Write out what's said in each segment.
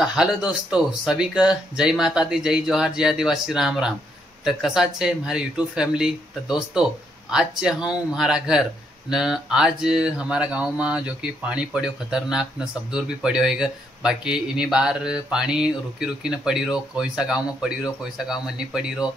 તો હાલો દોસ્તો સભી ક જય માતાજી જય જોહાર જય આદિવાસી રામ રામ તો કસા છે મારી યુટ્યુબ ફેમિલી તો દોસ્તો આજ છે હું મારા ઘર ને આજ અમારા ગામમાં જો કે પાણી પડ્યો ખતરનાક ને સબદૂર બી પડ્યો હોય બાકી એની બહાર પાણી રૂકી રૂકીને પડી રહો કોઈસા ગામમાં પડી રહો કોઈસા ગામમાં નહીં પડી રહો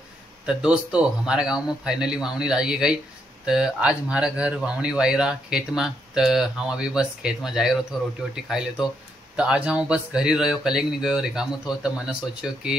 તો દોસ્તો અમારા ગામમાં ફાઇનલી વાવણી લાગી ગઈ તો આજ મારા ઘર વાવણી વાયરા ખેતમાં તો હું અભી બસ ખેતમાં જાય રહ્યો હતો રોટી વોટી ખાઈ લેતો बस खेत में जाए रहो तो रोटी वोटी खाई लेतो તો આજ હું બસ ઘરે રહ્યો કલેગની ગયો રેગામું થયો તો મને સોચ્યો કે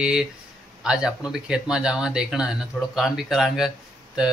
आज આપણું બી ખેતમાં જવા દેખણા અને થોડો काम भी करांगा तो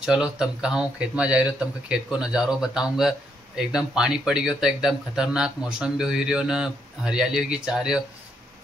चलो तमका हूँ खेत में जा रहे हो तमका खेत को नज़ारो बताऊंगा एकदम पानी पड़ गयो तो एकदम खतरनाक मौसम भी हुई रही न हरियाली होगी चारों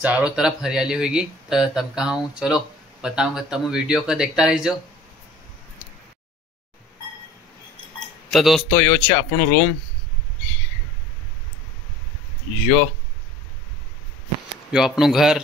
चारों तरफ हरियाली होगी तो तमका हूँ चलो बताऊंगा तुम वीडियो को देखता रहो તો દોસ્તો યો છે આપણું રૂમ યો યો આપણું ઘર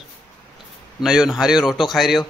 ને યો હાર્યો રોટો ખાઈ રહ્યો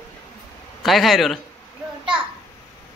काय ખાઈ રહ્યો રે रोटा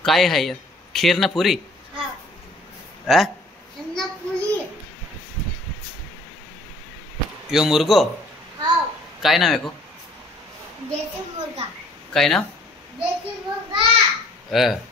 काय खाई खीर ना पूरी हाँ હે अन्ना पुली यो मुर्गो हाँ काय नाव आहे को देसी मुर्गा काय नाव देसी मुर्गा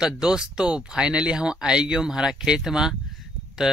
तो दोस्तों फाइनली हम आई गयो मारा खेत में तो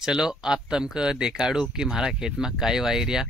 चलो आप तमको देखाड़ू कि मारा खेत में काय वाई रहा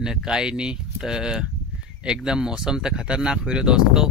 न काय नहीं तो एकदम मौसम तो खतरनाक रहो दोस्तों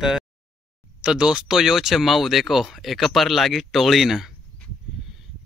तो तो दोस्तों यो छे मऊ देखो एक पर लागी टोली न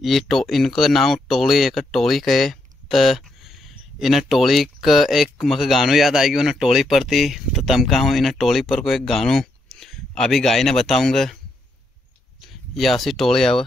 ये टो इनको नाम टोली एक टोली कहे तो इन टोली का एक मक गानों याद आएगी, उन्हें टोली पर थी तो तमका हूँ इन टोली पर को एक गानों अभी गाय ने बताऊँगा। या असी टोले आव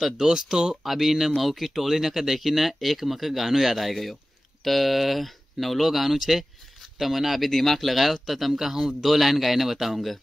तो दोस्तों, अभी इन मऊ की टोली नक देखी ने, एक मक गानो याद आई गयो। तो नवलो गानू छे तो मैंने अभी दिमाग लगायो तो तमका हूँ दो लाइन गाय ने बताऊँगा।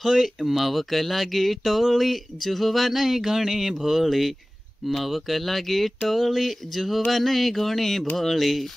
होय, मवक लागी टोली, जुहवा नहीं घणी भोली। मवक लागी टोली, जुहवा नहीं घणी भोली।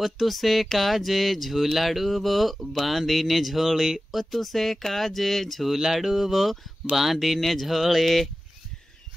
जुहवा नहीं घणी भोली ओ तुसे काजे झूलाडूबो बांधीने झोली ओ तुसे काजे झूलाडूबो बांधीने झोले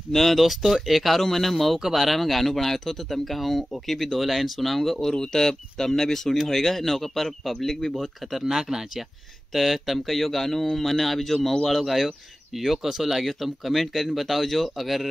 न दोस्तों एक आरो मैंने मऊ के बारे में गानो बनायो थो तो तमका हूँ ओकी भी दो लाइन सुनाऊंगा और वो तो तमने भी सुनी होएगा न ओके पर पब्लिक भी बहुत खतरनाक नाचिया तो तमका यो गानो मैंने अभी जो मऊ वालो गायो यो कसो लाग्यो तुम कमेंट કરીને बताओ जो अगर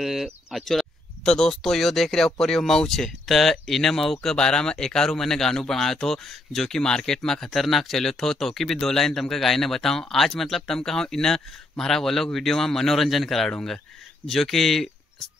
अच्छो तो दोस्तों यो देख रहे ऊपर यो मऊ छे तो इन मऊ के बारे में एक आरो मैंने गानो बनायो थो जो कि मार्केट में खतरनाक चलो थो तो की भी दो लाइन तमका गायने बताऊं आज मतलब तमका हूँ इन मारा व्लॉग वीडियो में मनोरंजन कराड़ूंगा जो कि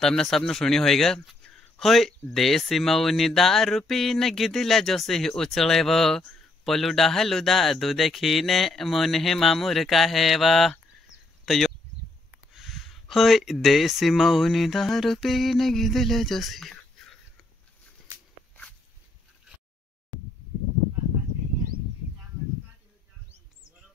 તમને સબનું સુણ્યું હોય ગ હોય દેશી મૌની દારૂ પીને ગીધીલા જોશી ઉછળેવ પલું ડાહલું દાદુ દેખીને મને હે મામુર કાહેવા તો યો ಹಾಯ್ ದೇಸಿ ಮೌನಿ ದಾರು ಪೇನಗಿದಿಲ್ಲ ಜಸಿ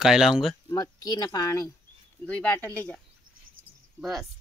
काय लाऊँगा? मक्की न पानी। दुई बाटल ले जा। बस।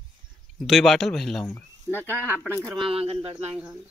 दो बाटल बहन लाऊँगा। न का अपना घर मांगन बड़ मांगन।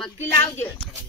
मक्की लाओ जे।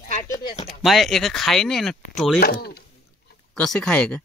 खाटो बेसता मैं एक खाए ने ना टोली का। कैसे खाएगा?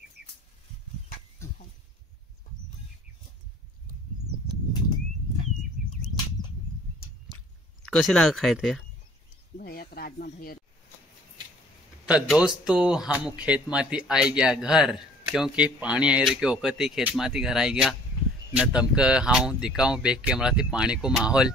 कैसे लगा खाए थे? भैया राजमा भैया। तो दोस्तों हम खेत माती आई गया घर क्योंकि पानी आई रही के ओकती खेत माती घर आई गया। ना तमक हाँ હાઉ દેખાઉં कैमरा थी पानी को माहौल।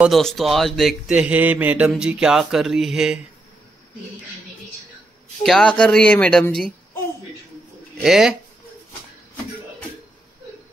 तो दोस्तों, आज देखते हैं मैडम जी क्या कर रही है। क्या कर रही है मैडम जी? ए?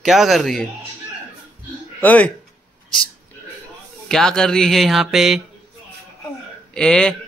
क्या कर रही है? ओए क्या कर रही है यहाँ पे? ए?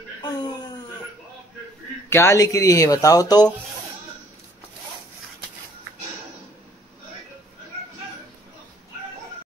क्या लिख रही है बताओ तो?